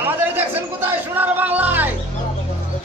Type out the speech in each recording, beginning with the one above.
আমাদের দেখছেন কোথায় সোনার বাংলায়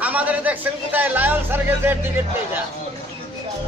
আমাদের দেখছেন কোথায় লায়ন সার্কেসের টিকিট পেয়ে যা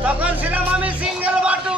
তখন ছিলাম আমি সিঙ্গেল বাটু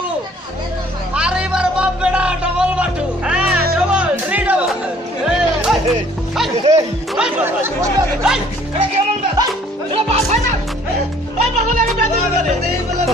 আর এবার বাপ বেড়া ডবল বাটু হ্যাঁ ডবল থ্রি ডবল এটা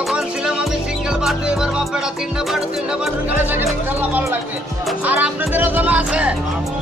তখন ছিলাম আমি সিঙ্গেল পার্টু এবার বাপেটা তিনটা পার্টু তিনটা বাটুর খেলা থাকে ভালো লাগবে। আর আপনাদেরও জানা আছে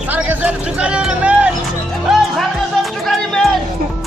সার্কেসের চুকারির মেন এই সার্কেসের চুকারি মেন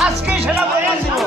আজকেই সেটা প্রমাণ দিব।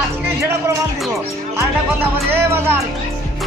আজকেই সেটা প্রমাণ দিব। আর একটা কথা বলি, এ বাজার,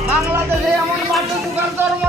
বাংলাদেশে এমন বাটু চুকার ধর্ম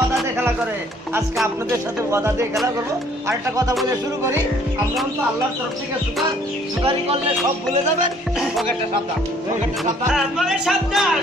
ওয়াদা দিয়ে খেলা করে আজকে আপনাদের সাথে ওয়াদা দিয়ে খেলা করব আর একটা কথা বলে শুরু করি আমরা তো আল্লাহর তরফ থেকে সুকার সুকারি করলে সব ভুলে যাবেন পকেটটা সাবধান পকেটটা সাবধান হ্যাঁ সাবধান।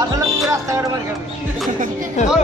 আসলে রাস্তাঘাটে মারি খাবি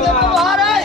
ব্যবহার এই,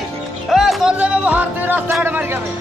তোর ব্যবহার তুই রাস্তাঘাটে মারি খাবি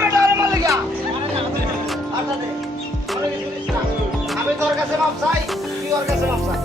বেটা আমি তোর কাছে মাপ চাই তুই ওর কাছে মাপ চাই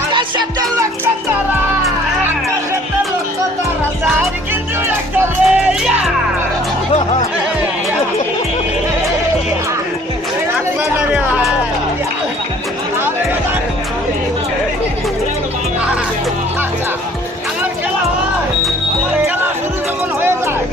আকাশেতে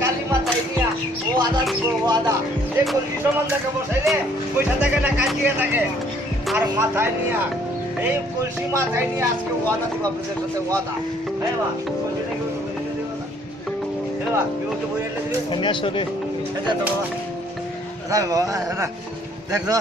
কালী মাথায় নিয়া ও আদা দিব ও আদা। এই কলসি সমান থেকে বসাইলে পয়সা থাকে না কাজিয়ে থাকে। আর মাথায় নিয়া এই কলসি মাথায় নিয়ে আজকে ওয়াদা দিব আপনাদের সাথে ওয়াদা হ্যাঁ বা কলসিটা হ্যাঁ বা তো বলে দিবে? সরে এটা তো বাবা। বাবা দেখ তো।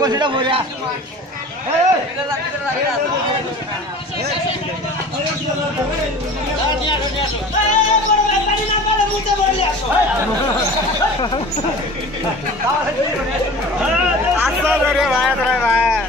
কলসিটা বইরা আস্তে করে ভাই করে ভাই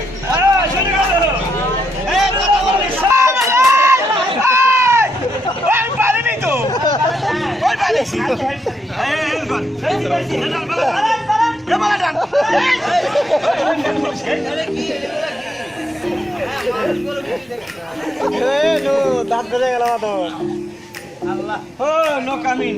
দাঁত বেড়ে গেল তো ও নো কামিং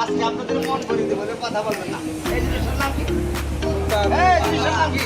আজকে আপনাদের মন করে দেবো কথা বলবেন না এই জিনিসের নাম কি এই জিনিসের নাম কি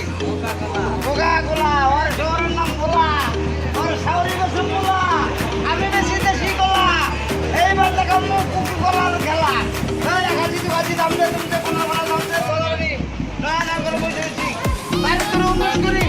কোকা কোলা ওর শহরের নাম কোলা ওর শাওরি বসে কোলা করে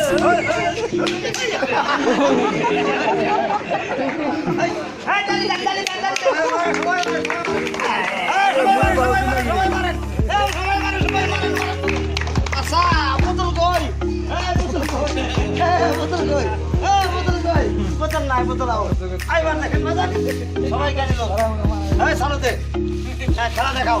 খেলা দেখাও।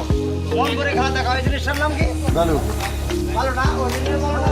মন করে খেলা দেখাও এই জিনিসটার নাম কি? ভালো ভালো না? ওই জিনিসের ভালো না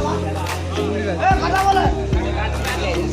কথা বলে।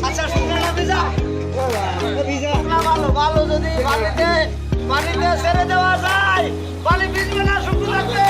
আচ্ছা না ভিজা শুকনো ভালো ভালো যদি বালিতে বালিতে ছেড়ে দেওয়া যায় বালি ভিজবে না শুকনো থাকবে।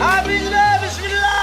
হ্যাঁ ভিজবে বিসমিল্লাহ।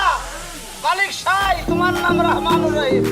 মালিক সাই তোমার নাম রহমানুর রহিম।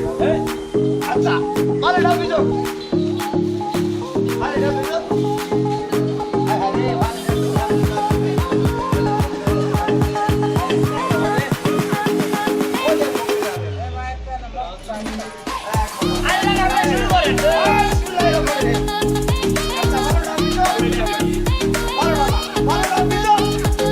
আচ্ছা বালিটা ভিজো। বালিটা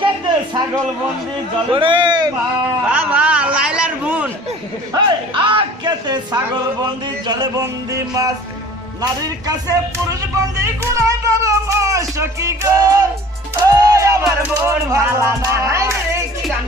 কেটে ছাগল বন্দি বাবা লাইলার বোন। আর কেটে ছাগল বন্দি জলে বন্দি মাছ। নারীর কাছে পুরুষ বন্দি গুড়াই বাবা মাছ সখী গো। আমার মন ভালা না। গান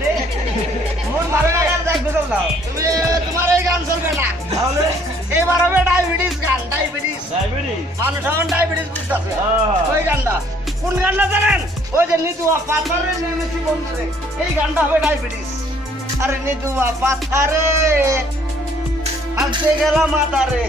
তোমার এই গান চলবে না এবার হবে ডায়াবেটিস গান ডায়াবেটিস ডায়াবেটিস মানুষ এখন ডায়াবেটিস ওই গানটা কোন গানটা জানেন ওই যে নিতুয়া পাথারে নেমেছি এই গানটা হবে ডায়াবেটিস আরে নিতুয়া পাথারে হাঁটতে গেলাম মাতারে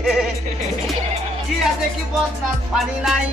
কি আছে কি বদনাথ পানি নাই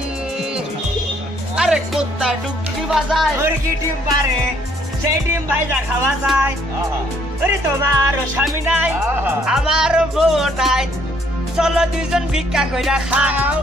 আরে কোথায় ডুবডুবি বাজায় মুরগি ডিম পারে? সেই ডিম ভাইজা খাওয়া যায়। ওরে তোমার স্বামী নাই আহা। আমার বউ নাই। চলো দুইজন ভিক্ষা কইরা খাও।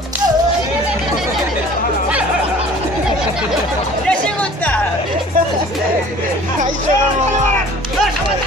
সবাই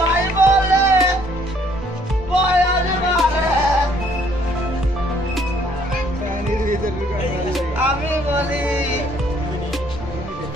বলে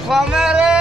কমে রে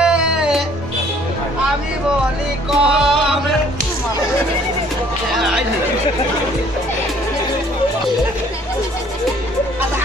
আমি বলি কমে আচ্ছা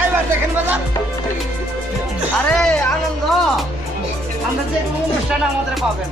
আরে, আনন্দ। আমরা যে কোনো অনুষ্ঠান আমাদের পাবেন।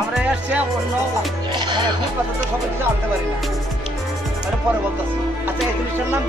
আমরা এসছি, অন্য মানে ফুটপাতে তো সবাই কিছু আনতে পারি না। পরে বলতেছি। আচ্ছা এই জিনিসটার নাম?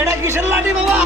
এটা কিসের লাঠি বাবা?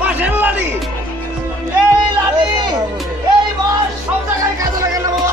পাশের লাঠি। এই লাঠি এই বাস সব জায়গায় কাজে লাগে না বাবা।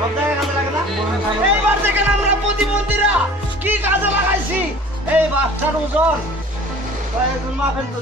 সব জায়গায় কাজে লাগে না? এইবার দেখেন আমরা প্রতিবন্ধীরা কি কাজে লাগাইছি। এই বাসটার ওজন। মাপেন তো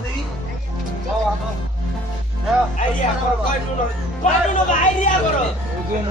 আইডিয়া করো দেখেন,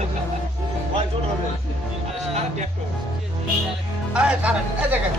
দেখেন,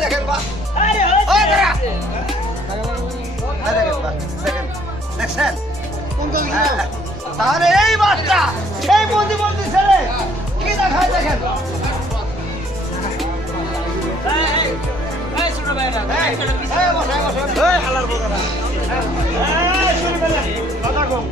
দেখেন, বা। দেখছেন? তাহলে এই বাসটা এই প্রতিবন্ধী ছেলে কি দেখায় দেখেন? কথা কম।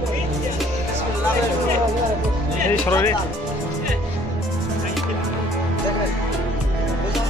এই সরলে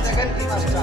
দেখেন। কি মাছটা।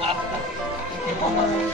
বাহ, বাহ,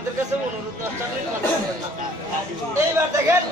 আপনাদের কাছে অনুরোধ। এইবার দেখেন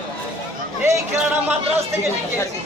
এই খেলাটা মাদ্রাস থেকে শিখে আসি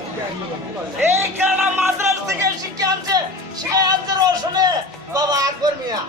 এই খেলাটা মাদ্রাস থেকে শিখে আনছে শিখে আনছে রসনে। বাবা আকবর মিয়া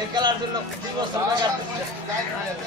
এই খেলার জন্য দুই বছর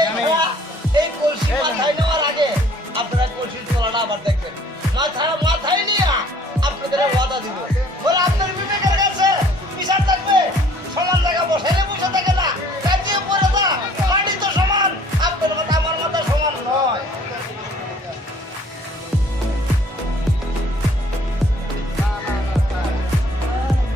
এই খেলা এই কলসি মাথায় নেওয়ার আগে আপনারা কলসির তোলাটা আবার দেখবেন। মাথা মাথায় নিয়ে আপনাদের ওয়াদা দিব।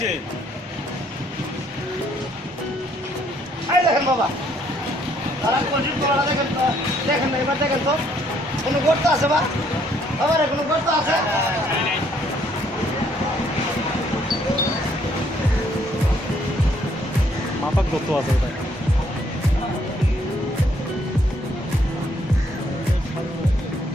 কি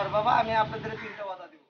এবার বাবা, আমি আপনাদের তিনটা ওয়াদা দিব।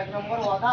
এক নম্বর ওয়াদা,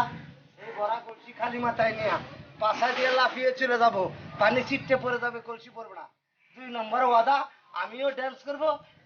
এই বড়া কলসি খালি মাথায় নিয়ে পাশা দিয়ে লাফিয়ে চলে যাব। পানি ছিটতে পড়ে যাবে, কলসি পড়বে না। দুই নম্বর ওয়াদা, আমিও ড্যান্স করব,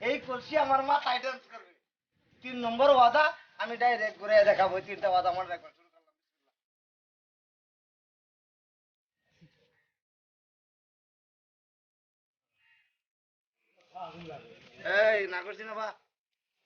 এই কলসি আমার মাথায় ড্যান্স করবে। তিন নম্বর ওয়াদা, আমি ডাইরেক্ট ঘুরে দেখাবো তিনটা ওয়াদা শুরু করলাম। এই, না করছি না বা।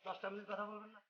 দশটা মিনিট কথা বলবেন না?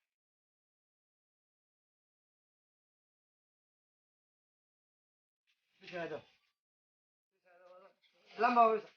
পিছনে যাও। লম্বা হয়েছে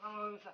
লম্বা হয়েছে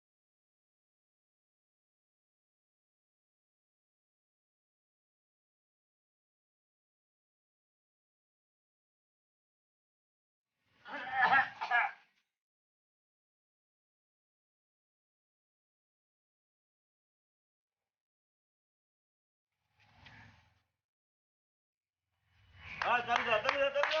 হ্যাঁ চালু যা চালু যা চালু যা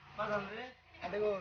বাজান রে, দেখো,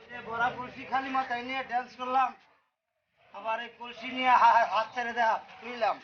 এই যে বড়া কলসি খালি মাথায় নিয়ে ড্যান্স করলাম। আবার এই কলসি নিয়ে হাত ছেড়ে দেয়া নিলাম।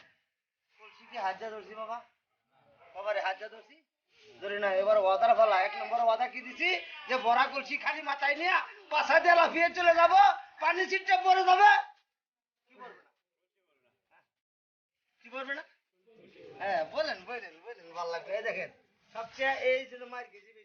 কলসি কি হাজা ধরছি বাবা? বাবা রে হাজা ধরছি? ধরি না এবার ওয়াদার ফলা এক নম্বর ওয়াদা কি দিছি? যে বড়া কলসি খালি মাথায় নিয়ে পাশা দিয়ে লাফিয়ে চলে যাব, পানি ছিটটা যাবে। কি বলবে না? হ্যাঁ? বলেন বলেন বলেন, ভালো লাগবে। দেখেন, সবচেয়ে এই মার বেশি,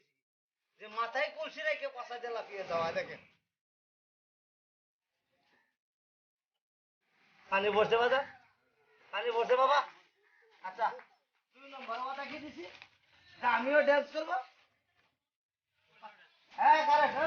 যে মাথায় কলসি রেখে পাশা দিয়ে লাফিয়ে যাওয়া, দেখেন। পানি বসে বাবা পানি বসে বাবা? আচ্ছা দুই নম্বর কথা কি দিছি? যে আমিও ড্যান্স করব? হ্যাঁ কারেক্ট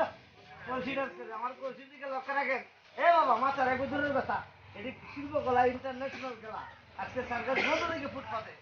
কলসি ড্যান্স করবে, আমার কলসির দিকে লক্ষ্য রাখেন। এ বাবা মাথা রাখবে দূরের কথা এটি শিল্পকলা ইন্টারন্যাশনাল খেলা। আজকে সরকার যত থেকে ফুটপাতে?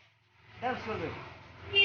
ড্যান্স করবে এবার আমি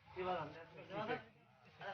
dance করতে পারব? আচ্ছা,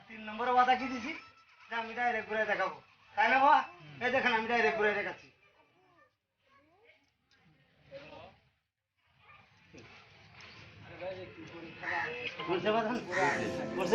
তিন নম্বরে ওয়াদা কি দিছি যে আমি ডাইরেক্ট ঘুরে দেখাবো তাই না বাবা এই দেখেন আমি ডাইরেক্ট ঘুরে দেখাচ্ছি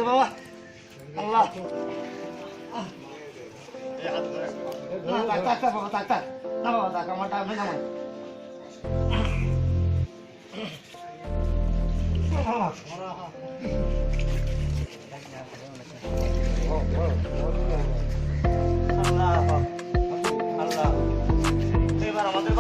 বাবা আল্লাহ না, বাবা, আমার টাইম নেই,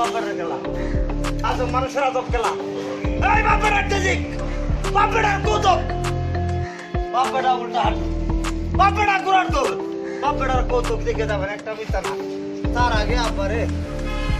বাপের খেলা আজব মানুষের আজব খেলা এই বাপের দিক। বাপের কৌতুক বাপেরা উল্টা হাট বাপেরা বাপেরা কৌতুক দেখে যাবেন, একটা মিথ্যা তার আগে আব্বারে,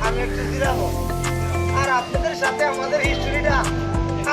আমি একটু জিরাবো। আর আপনাদের সাথে আমাদের হিস্ট্রিটা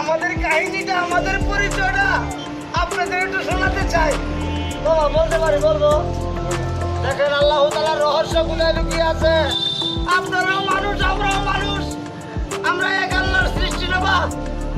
আমাদের কাহিনীটা, আমাদের পরিচয়টা আপনাদের একটু শোনাতে চাই। বাবা বলতে পারি, বলব? দেখেন আল্লাহ তালার রহস্যগুলো লুকিয়ে আছে। আপনারাও মানুষ, আমরাও মানুষ। আমরা এক আল্লাহর সৃষ্টি নেবা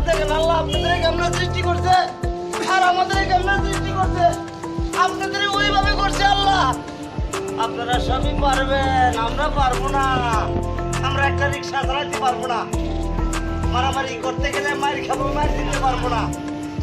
দেখেন আল্লাহ আপনাদের কেমন সৃষ্টি করছে? আর আমাদের কেমন সৃষ্টি করছে? আপনাদের ওইভাবে করছে আল্লাহ। আপনারা সবই পারবেন, আমরা পারব না। আমরা একটা রিক্সা চালাতে পারব না। মারামারি করতে গেলে মার খাব মার দিতে পারব না।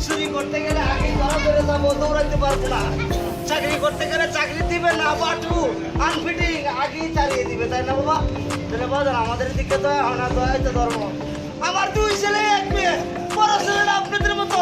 চুরি করতে গেলে আগে ধরা ধরে যাব, দৌড়াইতে পারব না। চাকরি করতে গেলে চাকরি দিবে না বাটু আনফিটিং আগেই তাড়িয়ে দিবে, তাই না বাবা? তাহলে বাজার আমাদের দিকে দয়া হয় না, দয়া তো ধর্ম। আমার দুই ছেলে, এক মেয়ে। বড় ছেলেরা আপনাদের মতো।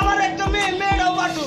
আমার একটা মেয়ে মেয়েরাও বাটু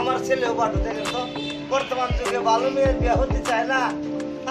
আমার ছেলেও বাটু দেখেন তো। বর্তমান যুগে ভালো মেয়ের বিয়ে হতে চায় না।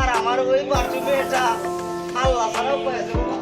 আর আমার ওই বাটু মেয়েটা আল্লাহ ছাড়া উপায় আছে বাবা।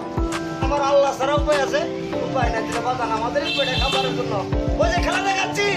আমার আল্লাহ ছাড়া উপায় আছে উপায় না দিলে বাজান আমাদের পেটে খাবারের জন্য। ওই যে খেলা দেখাচ্ছি,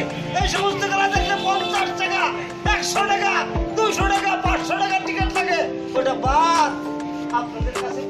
এই সমস্ত খেলা দেখলে পঞ্চাশ টাকা, একশো টাকা, দুশো টাকা, পাঁচশো টাকা টিকিট লাগে। ওটা বাদ। আপনাদের কাছে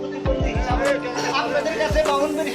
আপনাদের কাছে বাউন্ডারি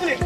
মিনিট।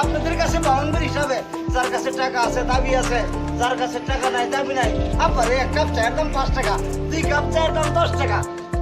আপনাদের কাছে বাউন্ডারি হিসাবে যার কাছে টাকা আছে, দাবি আছে, যার কাছে টাকা নাই, দাবি নাই, আপনার এক কাপ চায়ের দাম পাঁচ টাকা, দুই কাপ চায়ের দাম দশ টাকা।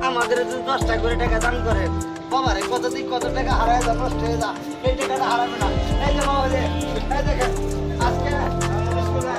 আমাদের যদি দশ টাকা করে টাকা দান করে, বাবারে, কত দিক, কত টাকা হারায় যা, নষ্ট হয়ে যা এই টাকাটা হারাবে না। এই যে বাবা যে, এই দেখেন, আজকে স্কুলে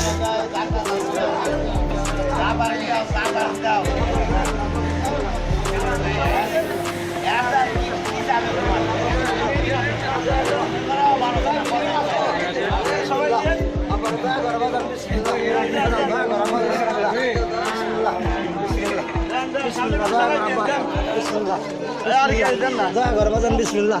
করে বাজান, বিসমিল্লাহ।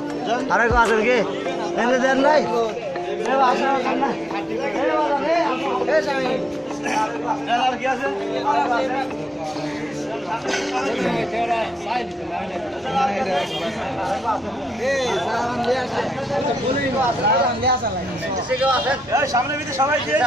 আরে গো আসেন কি এনে দেন নাই আছে? কেউ? সামনে ভিতরে সবাই কেউ বলেন?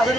আসেন?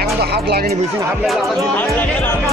এখন তো হাত লাগেনি বুঝছি হাত লাগলে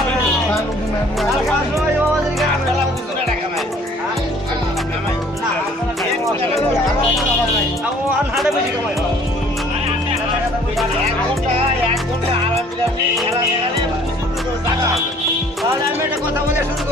তাহলে আমি একটা কথা বলে শুরু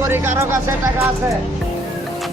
করি করি কাছে টাকা আছে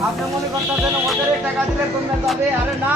আপনি মনে করতেছেন ওদের টাকা দিলে কমে যাবে আরে না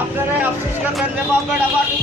আপনারা আফসোস করবেন যে বাপেটা বাটু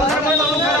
ওদের মতো লোকের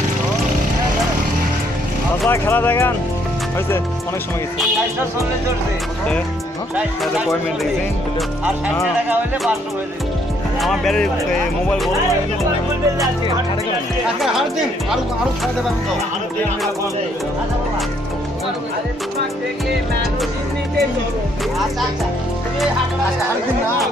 চাচা খেলা দেখান। হয়েছে অনেক সময় গেছে। হয়ে। যাবে। আমার ব্যাটারি মোবাইল বড়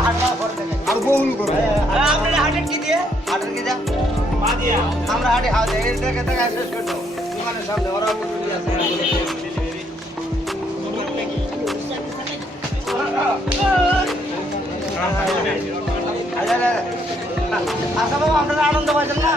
আচ্ছা আর বহুল করে। হাটের কি দিয়ে? হাটের কি দিয়ে আমরা হাটে হাতে দেখে দেখে শেষ করে দাও দোকানের সামনে ওরা আছে আচ্ছা বাবা, আপনারা আনন্দ পাইছেন না?